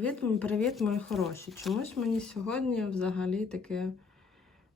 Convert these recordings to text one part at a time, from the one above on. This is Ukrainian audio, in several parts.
Привіт, привіт, мої хороші. Чомусь мені сьогодні взагалі таке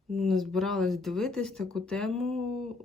ну, не збиралась дивитись таку тему,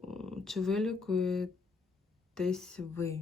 чи вилікуєтесь ви,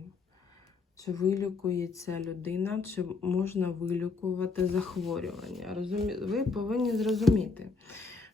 чи вилікується людина, чи можна вилікувати захворювання. Розумі... Ви повинні зрозуміти,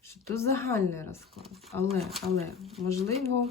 що тут загальний розклад, але, але, можливо,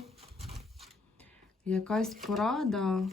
якась порада.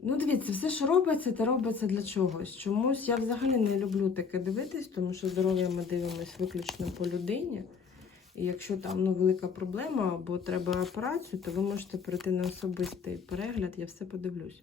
Ну, дивіться, все, що робиться, це робиться для чогось. Чомусь я взагалі не люблю таке дивитись, тому що здоров'я ми дивимося виключно по людині. І якщо там ну, велика проблема або треба операцію, то ви можете перейти на особистий перегляд, я все подивлюсь.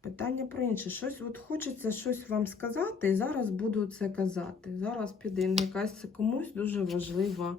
Питання про інше. Щось от хочеться щось вам сказати, і зараз буду це казати. Зараз піде якась комусь дуже важлива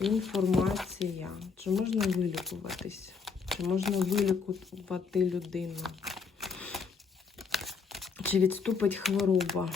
інформація. Чи можна вилікуватись? Чи можна вилікувати людину? Чи відступить хвороба?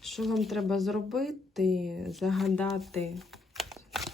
Що вам треба зробити? Загадати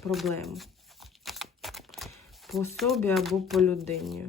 проблему по собі або по людині.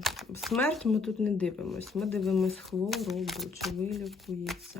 Смерть ми тут не дивимось. Ми дивимось хворобу, чи вилікується.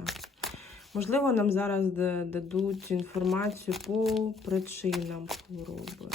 Можливо, нам зараз дадуть інформацію по причинам хвороби.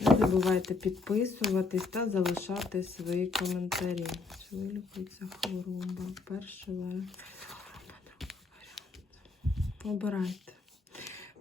Не забувайте підписуватись та залишати свої коментарі. Чи вилікується хвороба? Перший варіант. Обирайте.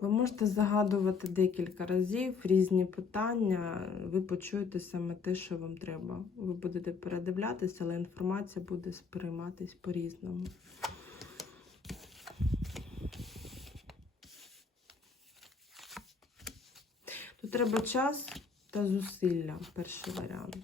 Ви можете загадувати декілька разів різні питання. Ви почуєте саме те, що вам треба. Ви будете передивлятися, але інформація буде сприйматись по-різному. Тут треба час та зусилля, перший варіант.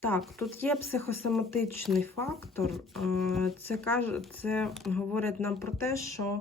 Так, тут є психосоматичний фактор. Е, Це каже, це говорить нам про те, що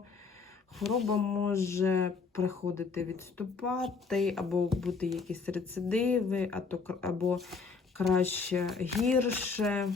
хвороба може приходити відступати, або бути якісь рецидиви, або краще гірше.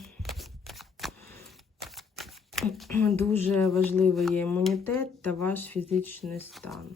Дуже важливий є імунітет та ваш фізичний стан.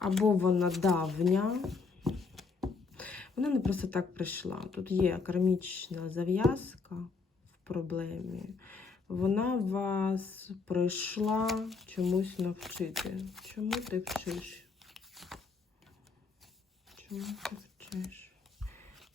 Або вона давня. Вона не просто так прийшла. Тут є кармічна зав'язка в проблемі. Вона вас прийшла чомусь навчити. Чому ти вчиш? Чому ти вчиш?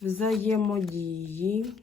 Взаємодії.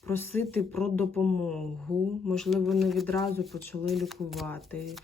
Просити про допомогу. Можливо, не відразу почали лікувати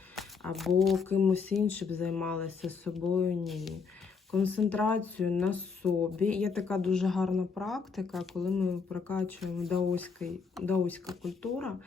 або кимось іншим займалися собою, ні. Концентрацію на собі. Є така дуже гарна практика, коли ми прокачуємо даоський, даоська культура,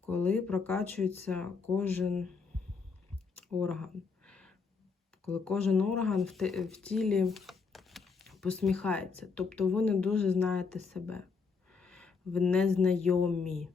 коли прокачується кожен орган. Коли кожен орган в, тілі посміхається. Тобто ви не дуже знаєте себе. Ви не знайомі.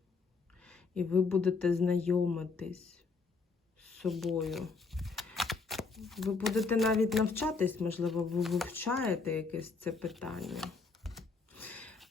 І ви будете знайомитись собою. Ви будете навіть навчатись, можливо, ви вивчаєте якесь це питання.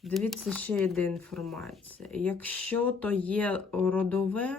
Дивіться, ще йде інформація. Якщо то є родове,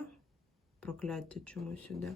прокляття чомусь іде,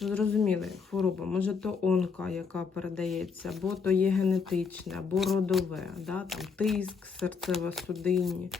ну, зрозуміли, хвороба, може то онка, яка передається, або то є генетичне, або родове, да? там тиск, серцево-судинні.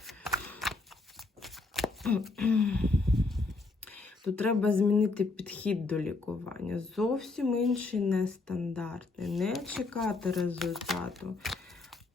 То треба змінити підхід до лікування. Зовсім інший нестандартний. Не чекати результату,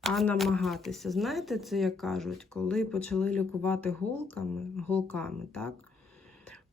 а намагатися. Знаєте, це як кажуть, коли почали лікувати голками, голками, так?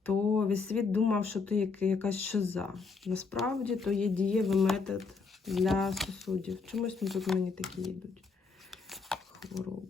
То весь світ думав, що як- якась шиза. Насправді то є дієвий метод для сосудів. Чомусь тут мені такі йдуть хвороби.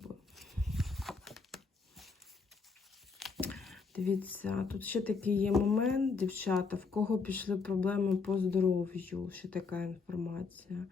Дивіться, тут ще такий є момент, дівчата, в кого пішли проблеми по здоров'ю, ще така інформація.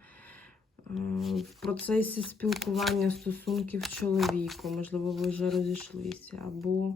Е, В процесі спілкування стосунків з чоловіком, можливо, ви вже розійшлися, або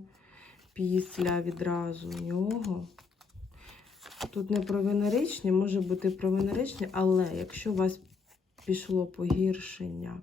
після відразу нього. Тут не про венеричні, може бути про венеричні, але якщо у вас пішло погіршення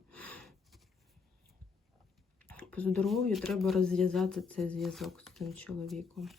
по здоров'ю, треба розв'язати цей зв'язок з цим чоловіком.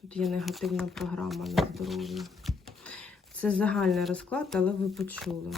Тут є негативна програма на здоров'я. Це загальний розклад, але ви почули.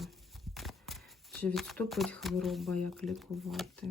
Чи відступить хвороба, як лікувати?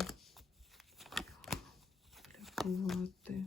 Лікувати.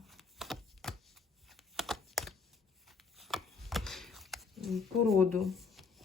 М, По роду.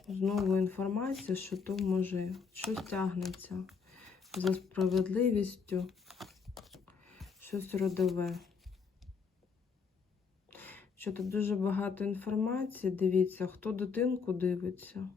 Знову інформація, що то може щось тягнеться за справедливістю, щось родове. Що тут дуже багато інформації. Дивіться, хто дитинку дивиться.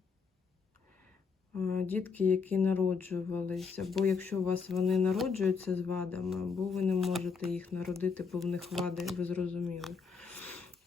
Дітки, які народжувалися, або якщо у вас вони народжуються з вадами, або ви не можете їх народити, бо в них вади, ви зрозуміли,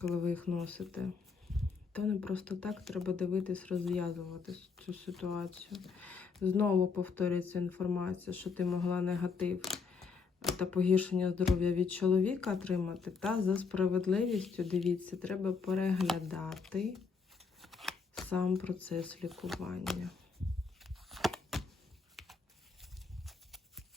коли ви їх носите. То не просто так треба дивитись, розв'язувати цю ситуацію. Знову повторюється інформація, що ти могла негатив та погіршення здоров'я від чоловіка отримати. Та за справедливістю, дивіться, треба переглядати сам процес лікування.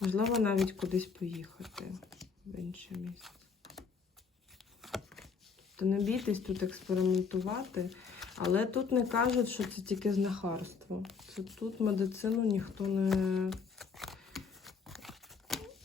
Можливо, навіть кудись поїхати в інше місце. То не бійтесь тут експериментувати, але тут не кажуть, що це тільки знахарство. Це тут медицину ніхто не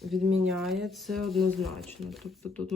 відміняє, це однозначно. Тобто тут,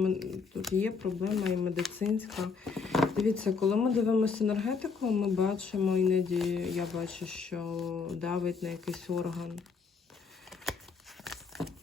тут є проблема і медицинська. Дивіться, коли ми дивимося енергетику, ми бачимо іноді, я бачу, що давить на якийсь орган.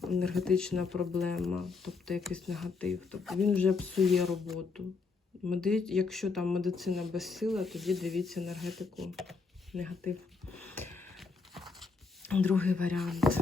Енергетична проблема, тобто якийсь негатив. Тобто він вже псує роботу. Якщо там медицина безсила, тоді дивіться енергетику. Негатив. Другий варіант.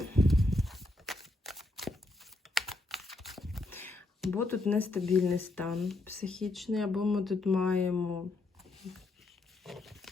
Або тут нестабільний стан психічний, або ми тут маємо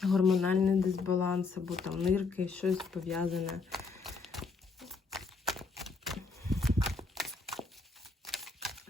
гормональний дисбаланс, або там нирки, щось пов'язане.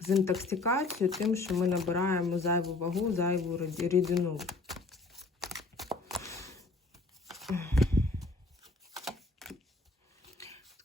З інтоксикацією, тим, що ми набираємо зайву вагу, зайву рідину.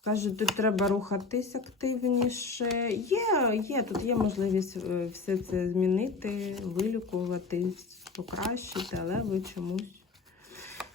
Кажуть, тут треба рухатись активніше. Є, є, тут є можливість е, все це змінити, вилікуватись, покращити, але ви чомусь,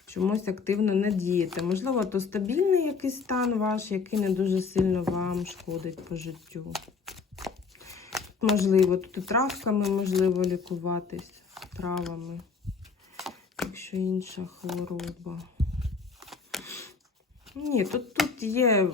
чомусь активно не дієте. Можливо, то стабільний якийсь стан ваш, який не дуже сильно вам шкодить по життю. Можливо, тут травками можливо лікуватись, травами, якщо інша хвороба. Ні, тут, тут є е,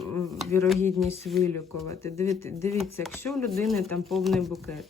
вірогідність вилікувати. Дивіться, дивіться, якщо у людини там повний букет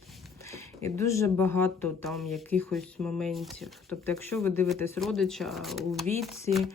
і дуже багато там якихось моментів. Тобто, якщо ви дивитесь родича у віці,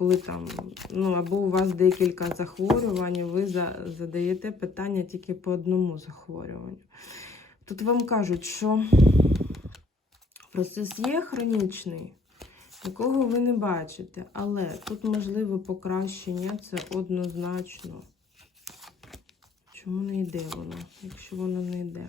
коли там, ну або у вас декілька захворювань, ви задаєте питання тільки по одному захворюванню. Тут вам кажуть, що процес є хронічний, якого ви не бачите, але тут можливе покращення, це однозначно. Чому не йде воно, якщо воно не йде?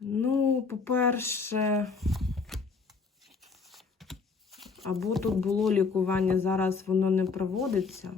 Ну, по-перше, або тут було лікування, зараз воно не проводиться.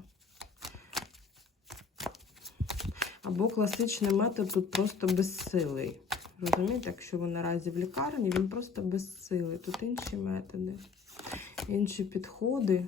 Або класичний метод тут просто безсилий. Розумієте, якщо ви наразі в лікарні, він просто безсилий. Тут інші методи, інші підходи.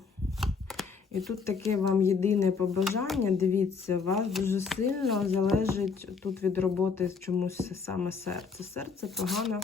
І тут таке вам єдине побажання. Дивіться, вас дуже сильно залежить тут від роботи чомусь саме серце. Серце погано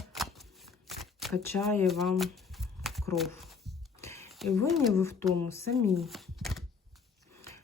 качає вам кров. І винні ви в тому самі.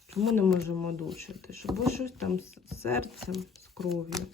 Чому не можемо душити? Щоб щось там з серцем, з кров'ю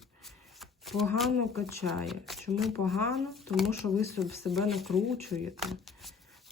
погано качає. Чому погано? Тому що ви себе накручуєте,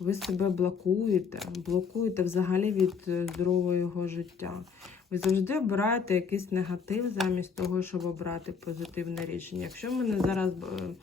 ви себе блокуєте, блокуєте взагалі від е, здорового життя. Ви завжди обираєте якийсь негатив замість того, щоб обрати позитивне рішення. Якщо мене зараз е,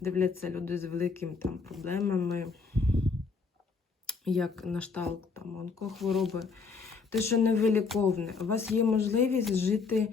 дивляться люди з великими там проблемами, як на шталт там онкохвороби, те, що невиліковне, у вас є можливість жити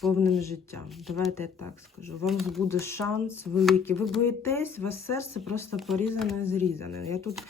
повним життям. Давайте я так скажу. Вам буде шанс великий. Ви боїтесь, у вас серце просто порізане, зрізане. Я тут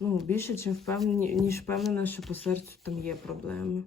ну, більше, чим впевнені, ніж впевнена, що по серцю там є проблеми.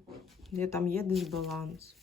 Є, там є дисбаланс.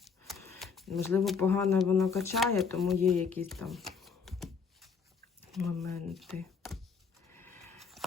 Можливо, погано воно качає, тому є якісь там моменти.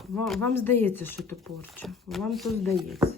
Вам, здається, що це порча. Вам то здається.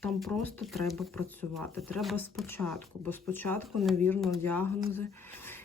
Там просто треба працювати. Треба спочатку, бо спочатку невірно діагнози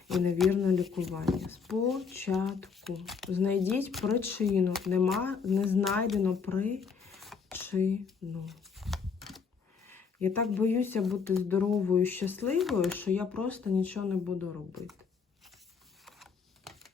і невірне лікування. Спочатку. Знайдіть причину. Нема, не знайдено причину. Я так боюся бути здоровою, щасливою, що я просто нічого не буду робити.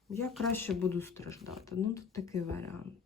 Я краще буду страждати. Ну, тут такий варіант.